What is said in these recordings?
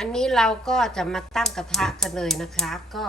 อันนี้เราก็จะมาตั้งกระทะกันเลยนะคะ ก็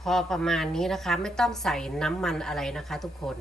พอประมาณนี้นะคะ ไม่ต้องใส่น้ำมันอะไรนะคะทุกคน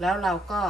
แล้วเราก็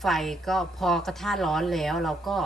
ไฟก็พอกระทะร้อนแล้วเราก็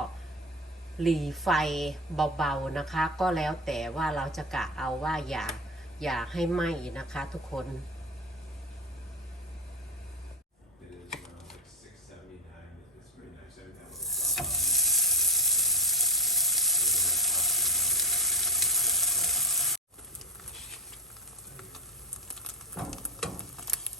หลีไฟเบาๆนะคะ ก็แล้วแต่ว่าเราจะกะเอาว่าอย่าอย่าให้ไหม้นะคะทุกคน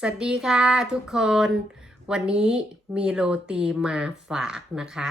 สวัสดีค่ะทุกคน วันนี้มีโรตีมาฝากนะคะ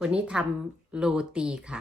วันนี้ทำโรตีค่ะ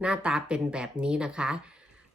หน้าตาเป็นแบบนี้นะคะ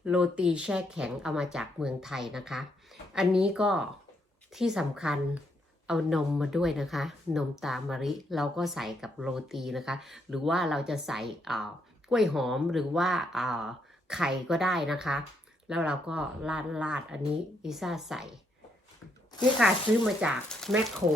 โรตีแช่แข็งเอามาจากเมืองไทยนะคะ อันนี้ก็ที่สำคัญเอานมมาด้วยนะคะ นมตามะริเราก็ใส่กับโรตีนะคะ หรือว่าเราจะใส่อ่ากล้วยหอมหรือว่าอ่าไข่ก็ได้นะคะ แล้วเราก็ราดราดอันนี้พิซ่าใส่ นี่ค่ะซื้อมาจากแมคโคร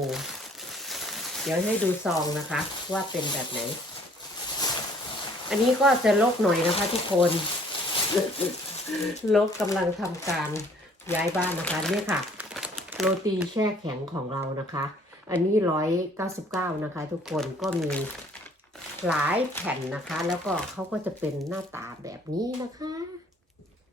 เดี๋ยวให้ดูซองนะคะ ว่าเป็นแบบไหน อันนี้ก็จะลกหน่อยนะคะทุกคน ลกกำลังทำการย้ายบ้านนะคะนี่ค่ะ โรตีแช่แข็งของเรานะคะ อันนี้ร้อยเก้าสิบเก้านะคะ ทุกคนก็มีหลายแผ่นนะคะ แล้วก็เขาก็จะเป็นหน้าตาแบบนี้นะคะ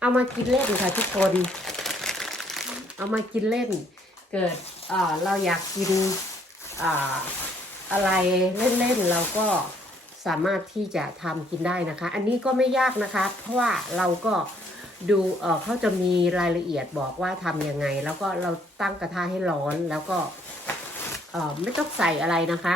เอามากินเล่นค่ะทุกคน เอามากินเล่น เกิดเราอยากกินอะไรเล่นๆเราก็สามารถที่จะทำกินได้นะคะ อันนี้ก็ไม่ยากนะคะ เพราะว่าเราก็ดูเขาจะมีรายละเอียดบอกว่าทำยังไง แล้วก็เราตั้งกระทะให้ร้อนแล้วก็ไม่ต้องใส่อะไรนะคะ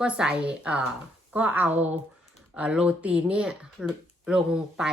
ก็ใส่ก็เอาโรตีเนี่ยลงไป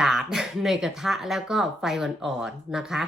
ดาดในกระทะแล้วก็ไฟอ่อนๆนะคะ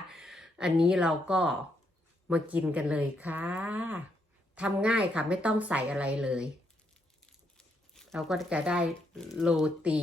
อันนี้เราก็มากินกันเลยค่ะทำง่ายค่ะไม่ต้องใส่อะไรเลย เราก็จะได้โรตี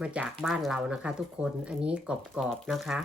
มาจากบ้านเรานะคะ ทุกคนอันนี้กรอบๆนะคะ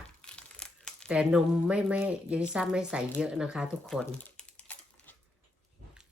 แต่นมไม่ไม่ยานิซ่าไม่ใส่เยอะนะคะ ทุกคน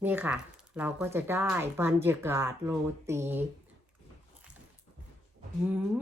นี่ค่ะ เราก็จะได้บรรยากาศโรตี อืม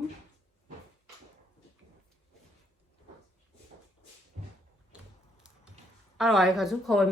อร่อยค่ะทุกคน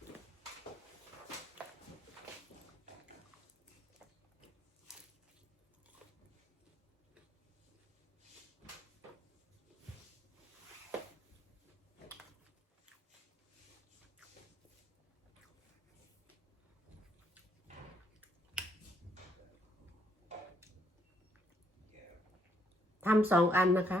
ทำสองอันนะคะ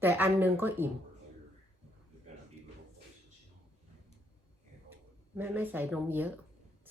แต่อันหนึ่งก็อิ่ม ไม่ไม่ใส่นมเยอะ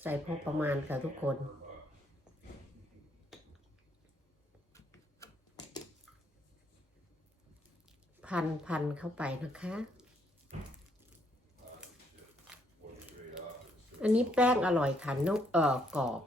ใส่พอประมาณค่ะทุกคนพันพันเข้าไปนะคะ อันนี้แป้งอร่อยค่ะนกเอ่อกรอบ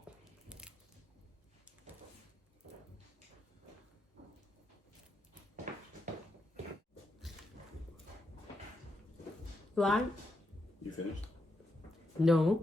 หวาน You finished? No.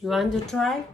You want to try?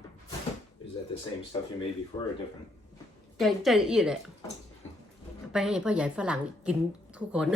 Is that the same stuff you made before or different? จะจะอีกแหละ ไปให้พ่อใหญ่ฝรั่งกินทุกคน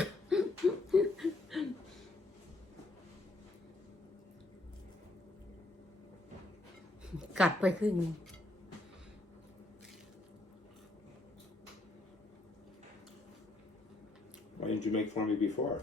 กัดไปครึ่งหนึ่ง Why didn't you make for me before?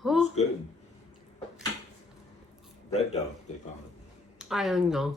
โอ้ It's good. Bread dough, they call it. I don't know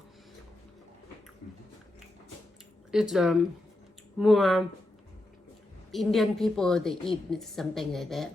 it's um more Indian people they eat something like that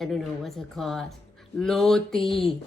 I don't know what's it called roti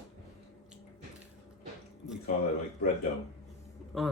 We call it like bread dough. อ๋อ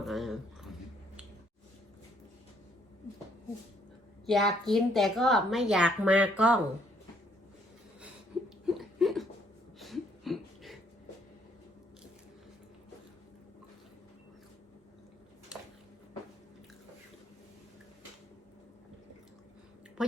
อยากกินแต่ก็ไม่อยากมากล้อง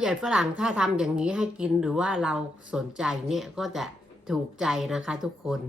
ใหญ่ฝรั่งถ้าทำอย่างนี้ให้กินหรือว่าเราสนใจเนี่ยก็จะถูกใจนะคะทุกคน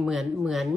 เหมือนเหมือน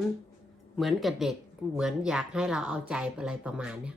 เหมือนกับเด็กเหมือนอยากให้เราเอาใจอะไรประมาณเนี้ย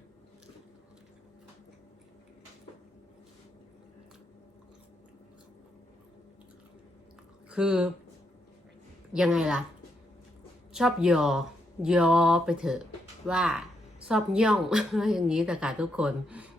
คือยังไงล่ะ ชอบยอยอไปเถอะว่าชอบย่องอย่างนี้แต่ค่ะทุกคน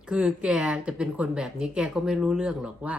คือแกจะเป็นคนแบบนี้แกก็ไม่รู้เรื่องหรอกว่า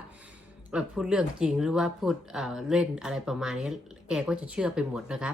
พูดเรื่องจริงหรือว่าพูดเอ่อเล่นอะไรประมาณนี้ แกก็จะเชื่อไปหมดนะคะ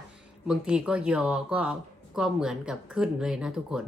บบางทีก็ยอก็ก็เหมือนกับขึ้นเลยนะทุกคน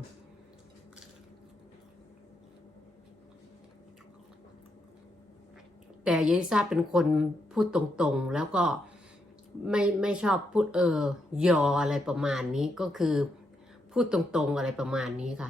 แต่ยายซาเป็นคนพูดตรงๆ แล้วก็ไม่ไม่ชอบพูดเออยออะไรประมาณนี้ก็คือพูดตรงๆอะไรประมาณนี้ค่ะ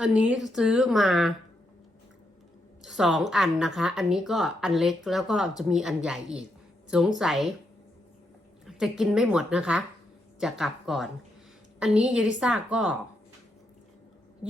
อันนี้ซื้อมาสองอันนะคะ อันนี้ก็อันเล็กแล้วก็จะมีอันใหญ่อีก สงสัย จะกินไม่หมดนะคะ จะกลับก่อน อันนี้เยริซ่าก็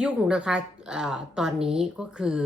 ยุ่งนะคะอตอนนี้ก็คือ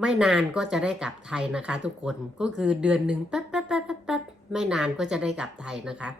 ไม่นานก็จะได้กลับไทยนะคะ ทุกคนก็คือเดือนหนึ่งแป๊บแป๊บแป๊บแป๊บแป๊บไม่นานก็จะได้กลับไทยนะคะ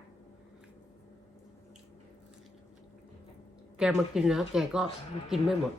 แกมากินแล้ว แกก็กินไม่หมด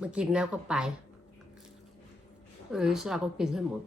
มากินแล้วก็ไป เออชาก็กินให้หมด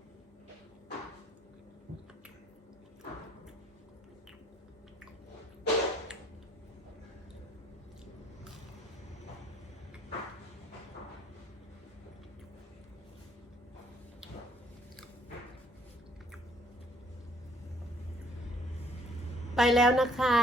ไปแล้วนะคะ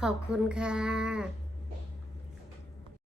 ขอบคุณค่ะ